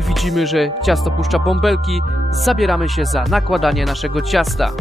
i widzimy, że ciasto puszcza bąbelki, zabieramy się za nakładanie naszego ciasta.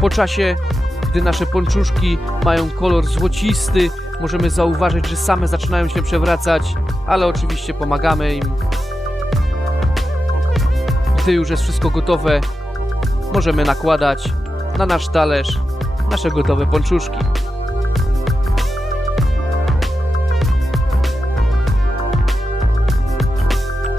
Po czasie, gdy nasze pączuszki mają kolor złocisty, możemy zauważyć, że same zaczynają się przewracać, ale oczywiście pomagamy im. Gdy już jest wszystko gotowe, możemy nakładać na nasz talerz nasze gotowe pączuszki.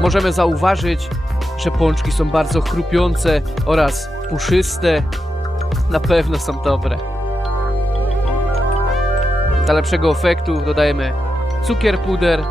Możemy zauważyć, że pączki są bardzo chrupiące oraz puszyste. Na pewno są dobre. Dla lepszego efektu dodajemy cukier puder